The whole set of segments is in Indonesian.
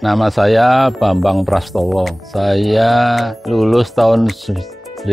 Nama saya Bambang Prastowo. Saya lulus tahun 1977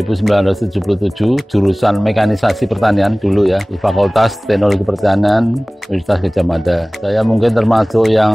jurusan mekanisasi pertanian dulu ya di Fakultas Teknologi Pertanian Universitas Gajah Mada. Saya mungkin termasuk yang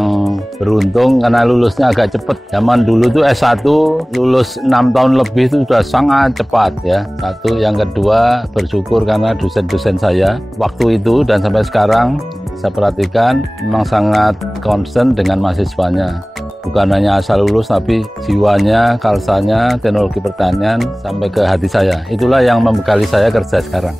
beruntung karena lulusnya agak cepat. Zaman dulu tuh S1 lulus 6 tahun lebih itu sudah sangat cepat ya. Satu, yang kedua bersyukur karena dosen-dosen saya waktu itu dan sampai sekarang saya perhatikan memang sangat concern dengan mahasiswanya bukan hanya asal lulus tapi jiwanya, kalsanya, teknologi pertanian sampai ke hati saya. Itulah yang membekali saya kerja sekarang.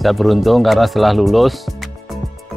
Saya beruntung karena setelah lulus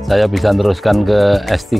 saya bisa teruskan ke S3,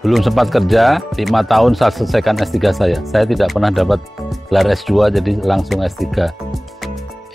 belum sempat kerja, lima tahun saya selesaikan S3 saya. Saya tidak pernah dapat gelar S2 jadi langsung S3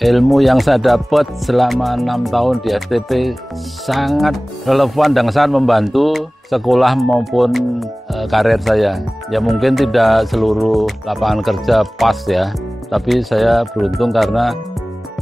ilmu yang saya dapat selama enam tahun di FTP sangat relevan dan sangat membantu sekolah maupun karir saya. Ya mungkin tidak seluruh lapangan kerja pas ya, tapi saya beruntung karena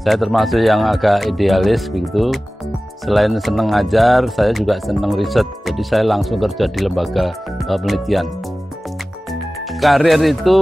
saya termasuk yang agak idealis begitu. Selain senang ngajar, saya juga senang riset. Jadi saya langsung kerja di lembaga e, penelitian. Karir itu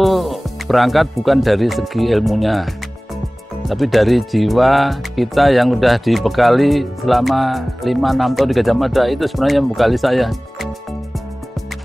berangkat bukan dari segi ilmunya, tapi dari jiwa kita yang sudah dibekali selama 5-6 tahun di Gajah Mada itu sebenarnya membekali saya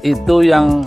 itu yang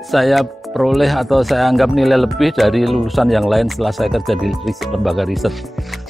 saya peroleh atau saya anggap nilai lebih dari lulusan yang lain setelah saya kerja di riset, lembaga riset.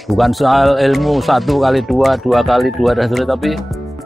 Bukan soal ilmu satu kali dua dua kali dua dan sebagainya tapi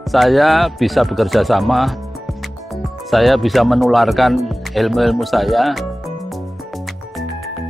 saya bisa bekerja sama. Saya bisa menularkan ilmu-ilmu saya.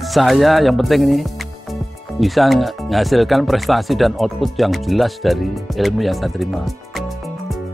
Saya yang penting ini bisa menghasilkan prestasi dan output yang jelas dari ilmu yang saya terima.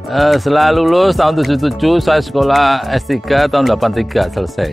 Uh, setelah lulus tahun 77 saya sekolah S3 tahun 83 selesai.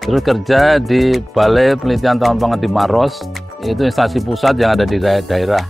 Terus kerja di Balai Penelitian Tahun Pangan di Maros, itu instansi pusat yang ada di daerah.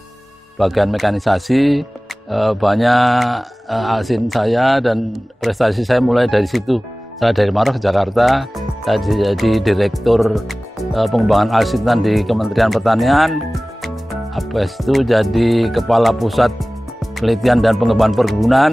Bagian mekanisasi, uh, banyak uh, alsin saya dan prestasi saya mulai dari situ. Saya dari Maros ke Jakarta, saya jadi direktur pengembangan alsitan di Kementerian Pertanian. Habis itu jadi kepala pusat penelitian dan pengembangan perkebunan.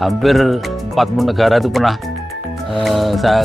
Hampir 40 negara itu pernah uh, saya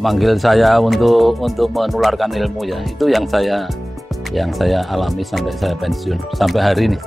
manggil saya untuk untuk menularkan ilmu ya. Itu yang saya yang saya alami sampai saya pensiun sampai hari ini.